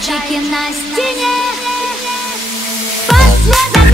Зайчики на стене. Последний